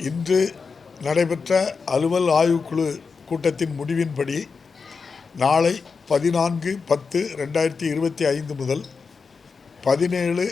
இன்று நடைபெற்ற அலுவல் ஆய்வுக்குழு கூட்டத்தின் முடிவின்படி நாளை பதினான்கு பத்து ரெண்டாயிரத்தி இருபத்தி ஐந்து முதல் பதினேழு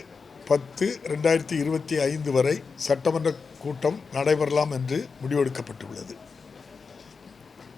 பத்து ரெண்டாயிரத்தி இருபத்தி ஐந்து வரை சட்டமன்ற கூட்டம் நடைபெறலாம் என்று முடிவெடுக்கப்பட்டுள்ளது.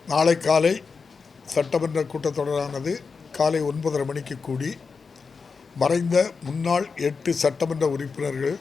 நாளை காலை சட்டமன்ற கூட்டத்தொடரானது காலை ஒன்பதரை மணிக்கு கூடி மறைந்த முன்னாள் எட்டு சட்டமன்ற உறுப்பினர்கள்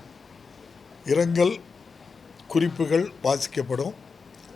இரங்கல் குறிப்புகள் வாசிக்கப்படும்.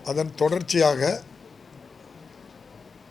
அதன் தொடர்ச்சியாக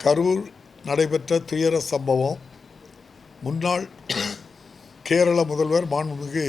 கரூர் நடைபெற்ற துயர சம்பவம். முன்னாள் கேரள முதல்வர் மாண்புமிகு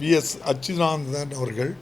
வி. எஸ். அச்சுதானந்தன் அவர்கள்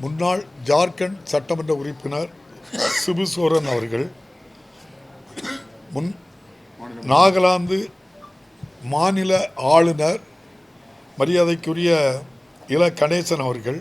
முன்னாள் ஜார்க்கண்ட் சட்டமன்ற உறுப்பினர் சிபு சோரன் அவர்கள் முன் நாகாலாந்து மாநில ஆளுநர் மரியாதைக்குரிய இல கணேசன் அவர்கள்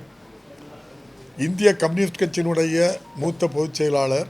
இந்திய கம்யூனிஸ்ட் கட்சியினுடைய மூத்த பொதுச் செயலாளர்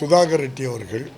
சுதாகர் ரெட்டி அவர்கள்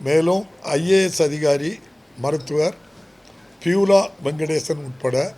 மேலும் ஐஏஎஸ் அதிகாரி மருத்துவர் பியூலா வெங்கடேசன் உட்பட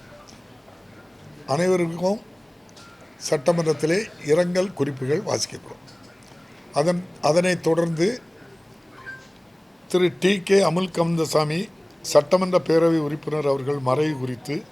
அனைவருக்கும் சட்டமன்றத்திலே இரங்கல் குறிப்புகள் வாசிக்கப்படும். அதன் அதனைத் தொடர்ந்து திரு டி கே அமுல் கந்தசாமி சட்டமன்ற பேரவை உறுப்பினர் அவர்கள் மறைவு குறித்து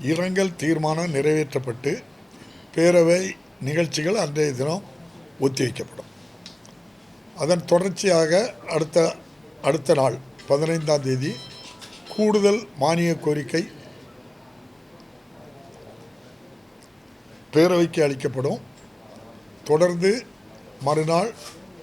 இரங்கல் தீர்மானம் நிறைவேற்றப்பட்டு பேரவை நிகழ்ச்சிகள் அன்றைய தினம் ஒத்திவைக்கப்படும். அதன் தொடர்ச்சியாக அடுத்த அடுத்த நாள் பதினைந்தாம் தேதி கூடுதல் மானிய கோரிக்கை பேரவைக்கு அளிக்கப்படும். தொடர்ந்து மறுநாள்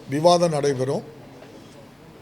விவாதம் நடைபெறும்.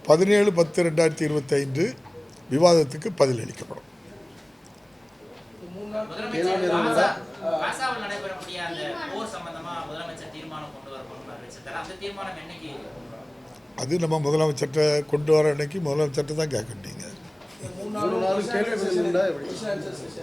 பதினேழு பத்து ரெண்டாயிரத்தி இருபத்தைந்து விவாதத்துக்கு பதிலளிக்கப்படும். அளிக்கப்படும் காசாவில் நடைபெறக்கூடிய அந்த போர் சம்பந்தமா முதலமைச்சர் தீர்மானம் கொண்டு வரப்படும் அறிவிச்சிருக்காரு அந்த தீர்மானம் என்னைக்கு அது நம்ம முதலமைச்சர்கிட்ட கொண்டு வர அன்னைக்கு முதலமைச்சர்கிட்ட தான் எப்படி?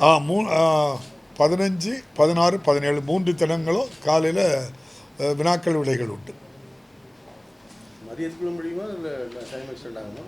ஆ மூ பதினஞ்சு பதினாறு பதினேழு மூன்று தினங்களும் காலையில் வினாக்கள் விடைகள் உண்டு. மதியத்துக்குள்ள முடியுமா? இல்லை டைம் எக்ஸ்டெண்ட் ஆகுமா?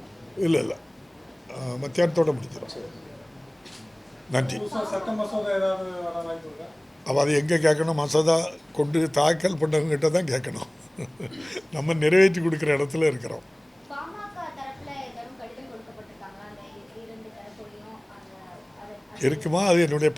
இல்லை இல்லை. மத்தியானத்தோடு முடிஞ்சிடும். நன்றி. இருக்கா? அப்போ அது எங்கே கேட்கணும்? மசோதா கொண்டு தாக்கல் பண்ணவங்ககிட்ட தான் கேட்கணும். நம்ம நிறைவேற்றி கொடுக்குற இடத்துல இருக்கிறோம். இருக்குமா? அது என்னுடைய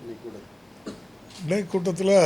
இன்னைக்கு கூட. இன்னைக்கு கூட்டத்தில்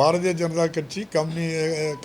பாரதிய ஜனதா கட்சி கம்யூனி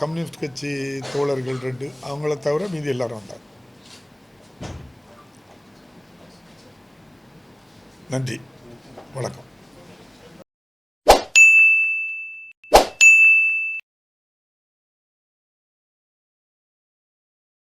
கம்யூனிஸ்ட் கட்சி தோழர்கள் ரெண்டு. அவங்கள தவிர மீதி எல்லாரும் வந்தாங்க. நன்றி. வணக்கம்.